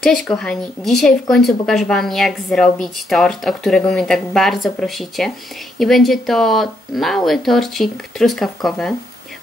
Cześć kochani, dzisiaj w końcu pokażę Wam jak zrobić tort, o którego mnie tak bardzo prosicie. I będzie to mały torcik truskawkowy.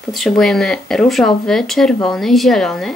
Potrzebujemy różowy, czerwony, zielony.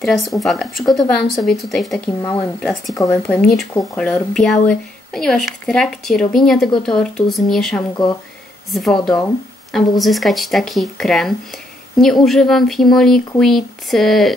Teraz uwaga, przygotowałam sobie tutaj w takim małym plastikowym pojemniczku kolor biały, ponieważ w trakcie robienia tego tortu zmieszam go z wodą, aby uzyskać taki krem. Nie używam Fimo Liquid, y,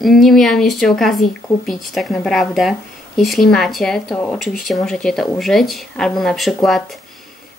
nie miałam jeszcze okazji kupić tak naprawdę. Jeśli macie, to oczywiście możecie to użyć, albo na przykład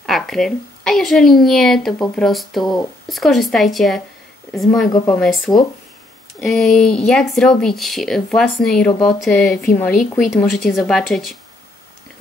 akryl. A jeżeli nie, to po prostu skorzystajcie z mojego pomysłu. Y, jak zrobić własnej roboty Fimo Liquid możecie zobaczyć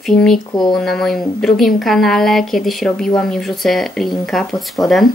w filmiku na moim drugim kanale. Kiedyś robiłam i wrzucę linka pod spodem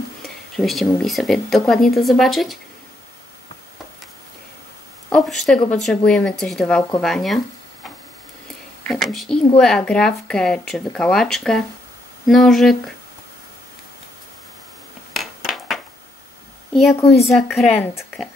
żebyście mogli sobie dokładnie to zobaczyć. Oprócz tego potrzebujemy coś do wałkowania. Jakąś igłę, agrawkę czy wykałaczkę, nożyk i jakąś zakrętkę.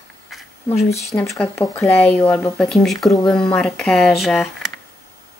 Może być na przykład po kleju albo po jakimś grubym markerze,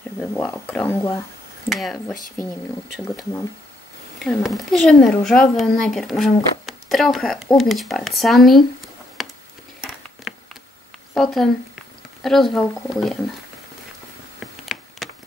żeby była okrągła. Ja właściwie nie wiem od czego to mam. Ale mam. Bierzemy różowy, najpierw możemy go trochę ubić palcami. Potem rozwałkujemy.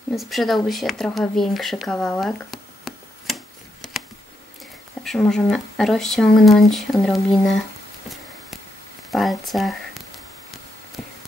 Więc przydałby się trochę większy kawałek. Zawsze możemy rozciągnąć odrobinę w palcach,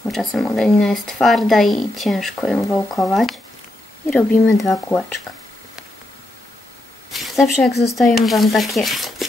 bo czasem modelina jest twarda i ciężko ją wałkować. I robimy dwa kółeczka. Zawsze jak zostają Wam takie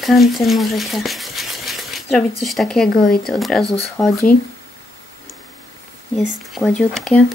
kanty, możecie zrobić coś takiego i to od razu schodzi. Jest gładziutkie.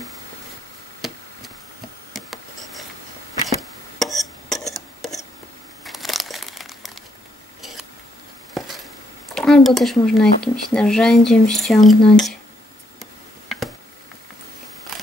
Albo też można jakimś narzędziem ściągnąć.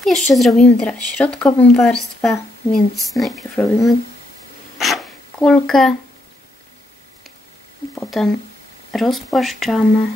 Jeszcze zrobimy teraz środkową warstwę, więc najpierw robimy kulkę. Potem rozpłaszczamy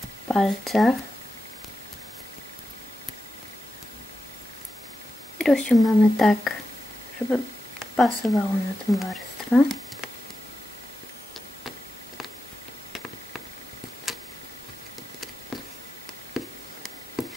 w palcach. I rozciągamy tak, żeby pasowało na tę warstwę.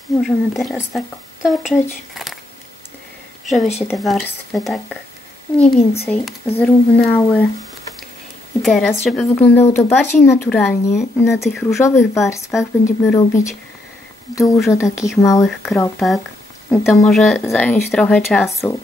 Możemy teraz tak otoczyć, żeby się te warstwy tak mniej więcej zrównały. I teraz, żeby wyglądało to bardziej naturalnie, na tych różowych warstwach będziemy robić dużo takich małych kropek. I to może zająć trochę czasu,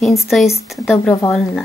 więc to jest dobrowolne.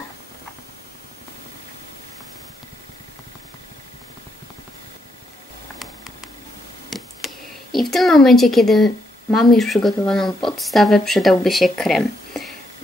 I w tym momencie, kiedy mamy już przygotowaną podstawę, przydałby się krem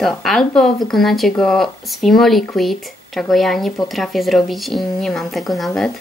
to albo wykonacie go z Fimo Liquid, czego ja nie potrafię zrobić i nie mam tego nawet,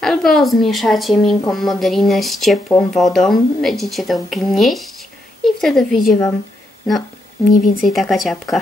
albo zmieszacie miękką modelinę z ciepłą wodą, będziecie to gnieść i wtedy wyjdzie Wam no mniej więcej taka ciapka.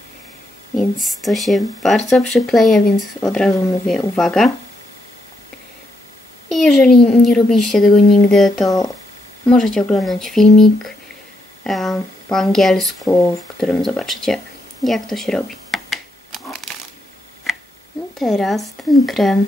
Więc to się bardzo przykleja, więc od razu mówię uwaga. I jeżeli nie robiliście tego nigdy, to możecie oglądać filmik e, po angielsku, w którym zobaczycie, jak to się robi. No teraz ten krem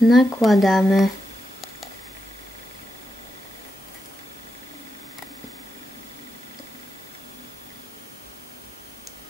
nakładamy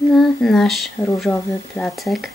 na nasz różowy placek.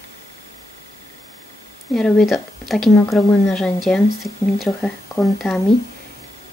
Ja robię to takim okrągłym narzędziem, z takimi trochę kątami,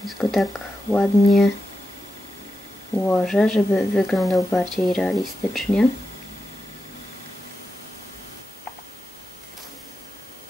więc go tak ładnie ułożę, żeby wyglądał bardziej realistycznie.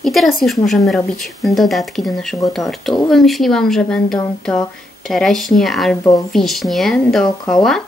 I teraz już możemy robić dodatki do naszego tortu. Wymyśliłam, że będą to czereśnie albo wiśnie dookoła,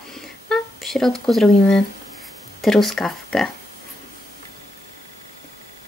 a w środku zrobimy truskawkę.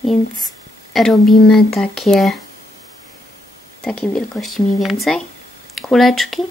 Więc robimy takie, takie wielkości mniej więcej kuleczki.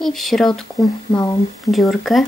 i w środku małą dziurkę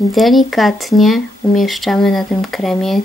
delikatnie umieszczamy na tym kremie,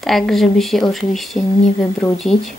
tak żeby się oczywiście nie wybrudzić.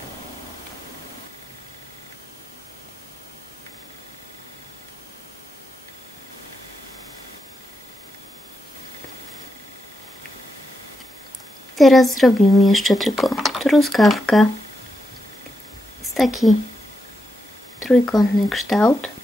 Teraz zrobimy jeszcze tylko truskawkę. Jest taki trójkątny kształt.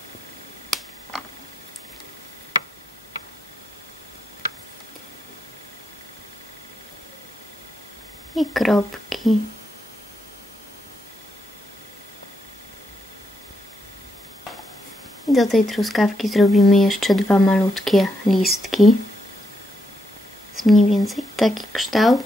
I kropki. I do tej truskawki zrobimy jeszcze dwa malutkie listki. Jest mniej więcej taki kształt.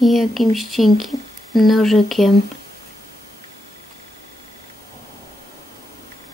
I jakimś cienkim nożykiem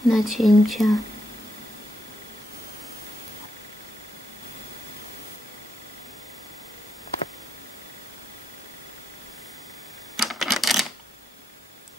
nacięcia.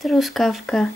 Truskawkę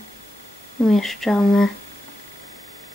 umieszczamy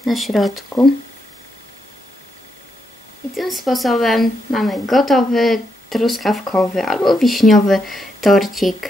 na środku. I tym sposobem mamy gotowy truskawkowy albo wiśniowy torcik.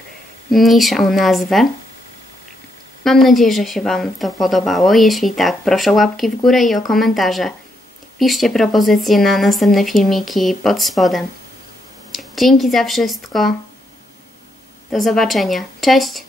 Mniejszą nazwę. Mam nadzieję, że się Wam to podobało. Jeśli tak, proszę łapki w górę i o komentarze. Piszcie propozycje na następne filmiki pod spodem. Dzięki za wszystko. Do zobaczenia. Cześć!